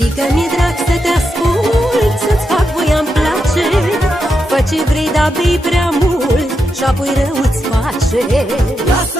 Știi că mi-e drag să te ascult Să-ți fac voia îmi place. Fă ce vrei, dar bei prea mult Și apoi rău-ți face. Lasă